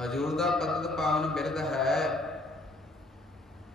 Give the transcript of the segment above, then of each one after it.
ਹਜੂਰ ਦਾ ਪਤਤ ਪਾਵਨ ਬਿਰਧ ਹੈ।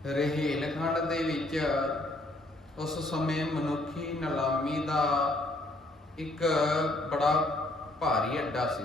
ਰਹਿਲਖੰਡ ਦੇ ਵਿੱਚ ਉਸ ਸਮੇਂ ਮਨੁੱਖੀ ਨਿਲਾਮੀ ਦਾ ਇੱਕ ਬੜਾ ਭਾਰੀ ਅੱਡਾ ਸੀ।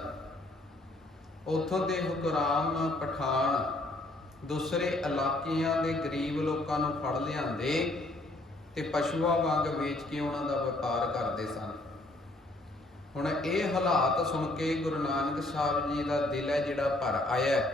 ਉਥੋਂ ਦੇ ਹੁਕਰਾਮ ਪਠਾਨ ਦੂਸਰੇ ਇਲਾਕਿਆਂ ਦੇ ਗਰੀਬ ਲੋਕਾਂ ਨੂੰ ਫੜ ਲਿਆਂਦੇ ਤੇ ਪਸ਼ੂਆਂ ਵਾਂਗ ਵੇਚ ਕੇ ਉਹਨਾਂ ਦਾ ਵਪਾਰ ਕਰਦੇ ਸਨ। ਹੁਣ ਇਹ ਹਾਲਾਤ ਸੁਣ ਕੇ ਗੁਰੂ ਨਾਨਕ ਸਾਹਿਬ ਜੀ ਦਾ ਦਿਲ ਹੈ ਜਿਹੜਾ ਭਰ ਆਇਆ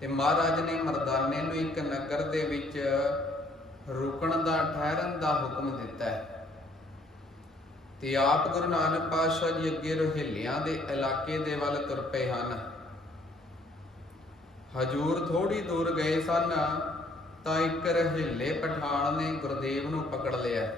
ਤੇ ਮਹਾਰਾਜ ਨੇ ਮਰਦਾਨੇ ਨੂੰ ਇੱਕ ਨਗਰ ਦੇ ਵਿੱਚ ਰੁਕਣ ਦਾ, ਠਹਿਰਨ ਦਾ ਹੁਕਮ ਦਿੱਤਾ ਹੈ। ਤੇ ਆਪ ਗੁਰੂ ਨਾਨਕ ਪਾਤਸ਼ਾਹ ਜੀ ਅੱਗੇ ਰੋਹਿਲਿਆਂ ਦੇ ਇਲਾਕੇ ਦੇ ਵੱਲ ਤੁਰ ਪਏ ਹਨ। ਹਜੂਰ ਥੋੜੀ ਦੂਰ ਗਏ ਸਨ, ਤਾਂ ਇੱਕ ਰਹਿਲੇ ਪਠਾਨ ਨੇ ਗੁਰਦੇਵ ਨੂੰ ਪਕੜ ਲਿਆ।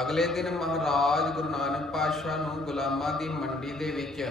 ਅਗਲੇ ਦਿਨ ਮਹਾਰਾਜ ਗੁਰੂ ਨਾਨਕ ਪਾਤਸ਼ਾਹ ਨੂੰ ਗੁਲਾਮਾਂ ਦੀ ਮੰਡੀ ਦੇ ਵਿੱਚ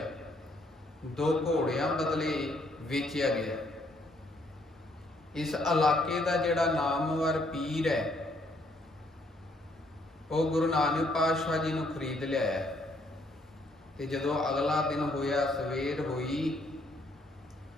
ਦੋ ਘੋੜਿਆਂ ਬਦਲੇ ਵੇਚਿਆ ਗਿਆ। ਇਸ ਇਲਾਕੇ ਦਾ ਜਿਹੜਾ ਨਾਮਵਰ ਪੀਰ ਹੈ, ਉਹ ਗੁਰੂ ਨਾਨਕ ਪਾਤਸ਼ਾਹ ਜੀ ਨੂੰ ਖਰੀਦ ਲਿਆਇਆ ਤੇ ਜਦੋਂ ਅਗਲਾ ਦਿਨ ਹੋਇਆ, ਸਵੇਰ ਹੋਈ,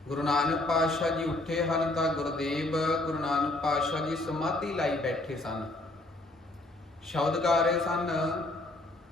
ਗੁਰੂ ਨਾਨਕ ਪਾਤਸ਼ਾਹ ਜੀ ਉੱਠੇ ਹਨ ਤਾਂ ਗੁਰਦੇਵ ਗੁਰੂ ਨਾਨਕ ਪਾਤਸ਼ਾਹ ਜੀ ਸਮਾਧੀ ਲਾਈ ਬੈਠੇ ਸਨ। ਸ਼ਬਦ ਗਾ ਰਹੇ ਸਨ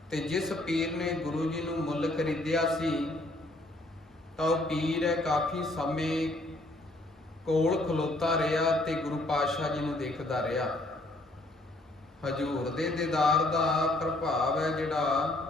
ਤੇ ਜਿਸ ਪੀਰ ਨੇ ਗੁਰੂ ਜੀ ਨੂੰ ਮੁੱਲ ਖਰੀਦਿਆ ਸੀ, ਤਾਂ ਉਹ ਪੀਰ ਕਾਫੀ ਸਮੇਂ ਕੋਲ ਖਲੋਤਾ ਰਿਹਾ ਤੇ ਗੁਰੂ ਪਾਤਸ਼ਾਹ ਜੀ ਨੂੰ ਦੇਖਦਾ ਰਿਹਾ। ਹਜੂਰ ਦੇ ਦੀਦਾਰ ਦਾ ਪ੍ਰਭਾਵ ਹੈ ਜਿਹੜਾ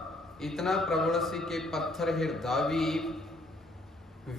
ਇਤਨਾ ਪ੍ਰਬਲ ਸੀ ਕਿ ਪੱਥਰ ਹਿਰਦਾ ਵੀ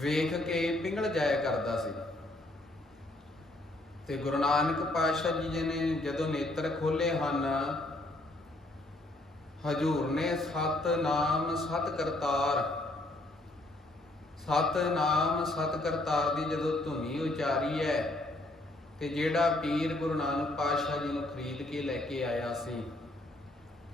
ਵੇਖ ਕੇ ਪਿੰਗਲ ਜਾਇਆ ਕਰਦਾ ਸੀ। ਤੇ ਗੁਰੂ ਨਾਨਕ ਪਾਤਸ਼ਾਹ ਜੀ ਜੀ ਨੇ ਜਦੋਂ ਨੇਤਰ ਖੋਲੇ ਹਨ, ਹਜੂਰ ਨੇ ਸਤ ਨਾਮ ਸਤ ਕਰਤਾਰ ਸਤ ਨਾਮ ਸਤ ਕਰਤਾਰ ਦੀ ਜਦੋਂ ਧੁਨੀ ਉਚਾਰੀ ਹੈ, ਤੇ ਜਿਹੜਾ ਪੀਰ ਗੁਰੂ ਨਾਨਕ ਪਾਤਸ਼ਾਹ ਜੀ ਨੂੰ ਖਰੀਦ ਕੇ ਲੈ ਕੇ ਆਇਆ ਸੀ,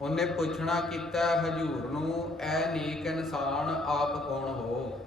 ਉਹਨੇ ਪੁੱਛਣਾ ਕੀਤਾ, ਹਜੂਰ ਨੂੰ ਐ ਨੇਕ ਇਨਸਾਨ ਆਪ ਕੌਣ ਹੋ?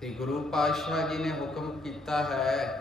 ਤੇ ਗੁਰੂ ਪਾਤਸ਼ਾਹ ਜੀ ਨੇ ਹੁਕਮ ਕੀਤਾ ਹੈ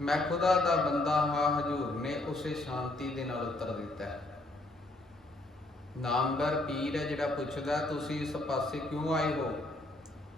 ਮੈਂ ਖੁਦਾ ਦਾ ਬੰਦਾ ਹਾਂ, ਹਜੂਰ ਨੇ ਉਸੇ ਸ਼ਾਂਤੀ ਦੇ ਨਾਲ ਉੱਤਰ ਦਿੱਤਾ ਹੈ। ਨਾਮਵਰ ਪੀਰ ਹੈ ਜਿਹੜਾ ਪੁੱਛਦਾ, ਤੁਸੀਂ ਇਸ ਪਾਸੇ ਕਿਉਂ ਆਏ ਹੋ?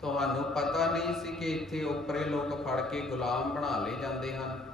ਤੁਹਾਨੂੰ ਪਤਾ ਨਹੀਂ ਸੀ ਕਿ ਇੱਥੇ ਉਪਰੇ ਲੋਕ ਫੜ ਕੇ ਗੁਲਾਮ ਬਣਾ ਲਏ ਜਾਂਦੇ ਹਨ।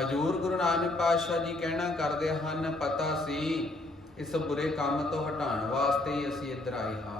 ਹਜੂਰ ਗੁਰੂ ਨਾਨਕ ਪਾਤਸ਼ਾਹ ਜੀ ਕਹਿਣਾ ਕਰਦੇ ਹਨ, ਪਤਾ ਸੀ, ਇਸ ਬੁਰੇ ਕੰਮ ਤੋਂ ਹਟਾਉਣ ਵਾਸਤੇ ਹੀ ਅਸੀਂ ਇੱਧਰ ਆਏ ਹਾਂ।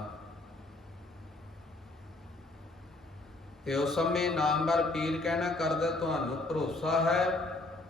ਤੇ ਉਸ ਸਮੇਂ ਨਾਮਵਰ ਪੀਰ ਕਹਿਣਾ ਕਰਦਾ, ਤੁਹਾਨੂੰ ਭਰੋਸਾ ਹੈ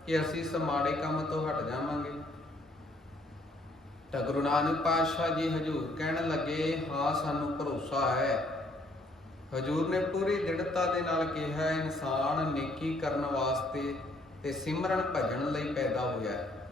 ਕਿ ਅਸੀਂ ਇਸ ਕੰਮ ਤੋਂ ਹਟ ਜਾਵਾਂਗੇ? ਤਾਂ ਗੁਰੂ ਨਾਨਕ ਪਾਤਸ਼ਾਹ ਜੀ ਹਜੂਰ ਕਹਿਣ ਲੱਗੇ, ਹਾਂ, ਸਾਨੂੰ ਭਰੋਸਾ ਹੈ। ਹਜੂਰ ਨੇ ਪੂਰੀ ਦ੍ਰਿੜਤਾ ਦੇ ਨਾਲ ਕਿਹਾ, ਇਨਸਾਨ ਨੇਕੀ ਕਰਨ ਵਾਸਤੇ ਤੇ ਸਿਮਰਨ ਭਜਣ ਲਈ ਪੈਦਾ ਹੋਇਆ ਹੈ।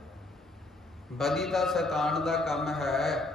ਬਦੀ ਦਾ ਸ਼ੈਤਾਨ ਦਾ ਕੰਮ ਹੈ।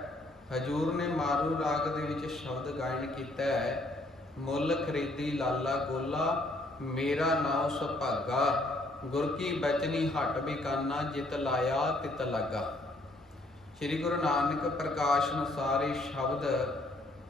ਹਜੂਰ ਨੇ ਮਾਰੂ ਰਾਗ ਦੇ ਵਿੱਚ ਸ਼ਬਦ ਗਾਇਨ ਕੀਤਾ ਹੈ ਮੁੱਲ ਖਰੀਦੀ, ਲਾਲਾ ਗੋਲਾ, ਮੇਰਾ ਨਾਮ ਸੁਭਾਗਾ। ਗੁਰ ਕੀ ਬਚਨੀ ਹਟ ਬਿਕਾਨਾ, ਜਿਤ ਲਾਇਆ ਤਿਤ ਲਾਗਾ। ਸ੍ਰੀ ਗੁਰੂ ਨਾਨਕ ਪ੍ਰਕਾਸ਼ ਅਨੁਸਾਰ ਇਹ ਸ਼ਬਦ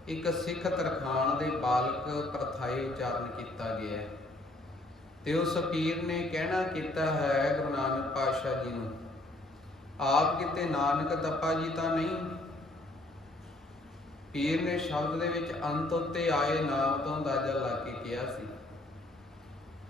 ਇੱਕ ਸਿੱਖ ਤਰਖਾਨ ਦੇ ਬਾਲਕ ਪ੍ਰਥਾਏ ਉਚਾਰਨ ਕੀਤਾ ਗਿਆ ਹੈ। ਤੇ ਉਸ ਪੀਰ ਨੇ ਕਹਿਣਾ ਕੀਤਾ ਹੈ ਗੁਰੂ ਨਾਨਕ ਪਾਤਸ਼ਾਹ ਜੀ ਨੂੰ, ਆਪ ਕਿਤੇ ਨਾਨਕ ਦੱਪਾ ਜੀ ਤਾਂ ਨਹੀਂ ਪੀਰ ਨੇ ਸ਼ਬਦ ਦੇ ਵਿੱਚ ਅੰਤ ਉੱਤੇ ਆਏ ਨਾਮ ਤੋਂ ਅੰਦਾਜ਼ਾ ਲਾ ਕੇ ਕਿਹਾ ਸੀ,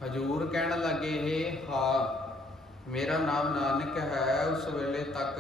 ਹਜੂਰ ਕਹਿਣ ਲੱਗੇ ਇਹ ਹਾਂ ਮੇਰਾ ਨਾਮ ਨਾਨਕ ਹੈ, ਉਸ ਵੇਲੇ ਤੱਕ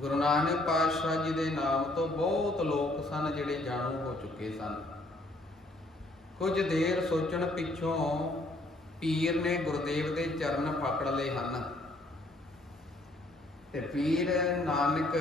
ਗੁਰੂ ਨਾਨਕ ਪਾਤਸ਼ਾਹ ਜੀ ਦੇ ਨਾਮ ਤੋਂ ਬਹੁਤ ਲੋਕ ਸਨ ਜਿਹੜੇ ਜਾਣੂ ਹੋ ਚੁੱਕੇ ਸਨ। ਕੁਝ ਦੇਰ ਸੋਚਣ ਪਿੱਛੋਂ ਪੀਰ ਨੇ ਗੁਰਦੇਵ ਦੇ ਚਰਨ ਫਾਕੜ ਲਏ ਹਨ ਤੇ ਪੀਰ ਨਾਨਕ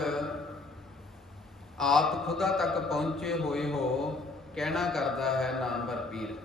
ਆਪ ਖੁਦਾ ਤੱਕ ਪਹੁੰਚੇ ਹੋਏ ਹੋ, ਕਹਿਣਾ ਕਰਦਾ ਹੈ ਨਾਮਵਰ ਪੀਰ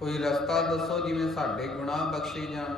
ਕੋਈ ਰਸਤਾ ਦੱਸੋ ਜਿਵੇਂ ਸਾਡੇ ਗੁਨਾਹ ਬਖਸ਼ੇ ਜਾਣ।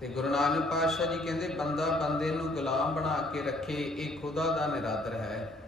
ਤੇ ਗੁਰੂ ਨਾਨਕ ਪਾਤਸ਼ਾਹ ਜੀ ਕਹਿੰਦੇ, ਬੰਦਾ ਬੰਦੇ ਨੂੰ ਗੁਲਾਮ ਬਣਾ ਕੇ ਰੱਖੇ, ਇਹ ਖੁਦਾ ਦਾ ਨਿਰਾਦਰ ਹੈ।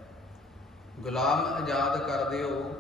ਗੁਲਾਮ ਆਜ਼ਾਦ ਕਰ ਦਿਓ,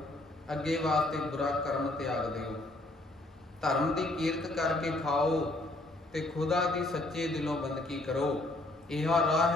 ਅੱਗੇ ਵਾਸਤੇ ਬੁਰਾ ਕਰਮ ਤਿਆਗ ਦਿਓ। ਧਰਮ ਦੀ ਕੀਰਤ ਕਰਕੇ ਖਾਓ ਤੇ ਖੁਦਾ ਦੀ ਸੱਚੇ ਦਿਲੋਂ ਬੰਦਗੀ ਕਰੋ। ਇਹ ਰਾਹ ਹੈ